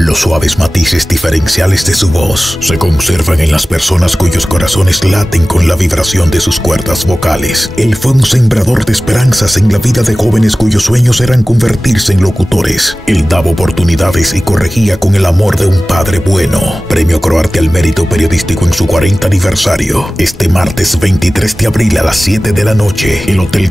Los suaves matices diferenciales de su voz se conservan en las personas cuyos corazones laten con la vibración de sus cuerdas vocales. Él fue un sembrador de esperanzas en la vida de jóvenes cuyos sueños eran convertirse en locutores. Él daba oportunidades y corregía con el amor de un padre bueno. Premio Croarte al mérito periodístico en su 40 aniversario. Este martes 23 de abril a las 7 de la noche, el Hotel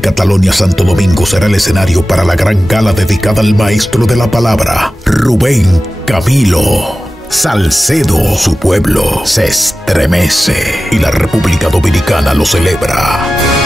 Catalonia Santo Domingo será el escenario para la gran gala dedicada al maestro de la palabra, Rubén Camilo. Salcedo, su pueblo, se estremece y la República Dominicana lo celebra.